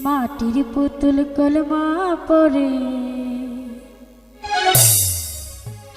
মাটির পুতুল কলমা পরে।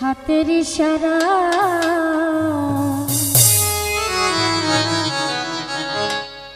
হাতের ইশারা।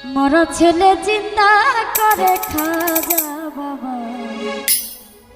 মরা ছেলে চিন্তা করে, খাজা বাবা।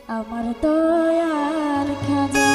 আমার দয়াল খাজা।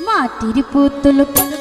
মাটির পুতুল কলমা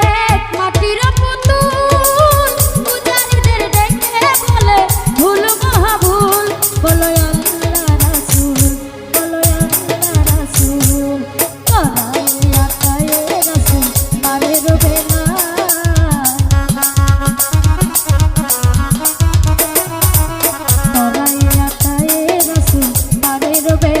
little.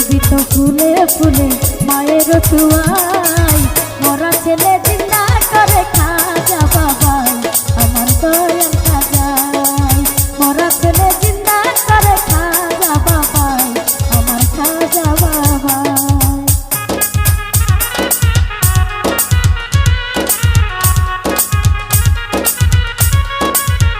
ছবি তো ফুলে ফুলে মায়ের তুয়াই। মরা ছেলে দিন না করে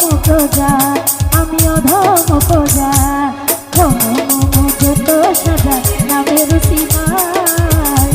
প্রজা, আমি অধম প্রজা। যত সাজা, নামের সীমায়।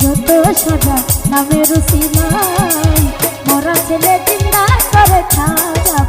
যত সাজা, নামের সীমায়। মরা ছেলে দিন করে খাওয়া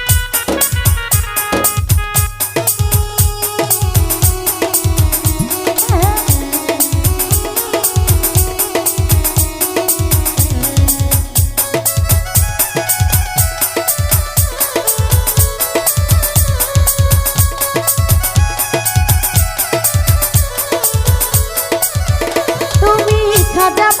Yeah.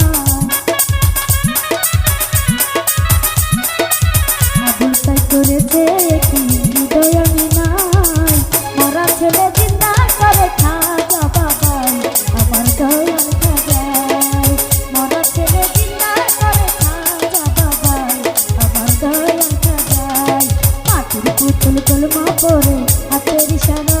পুতুল কলমা পরে হাতের সারা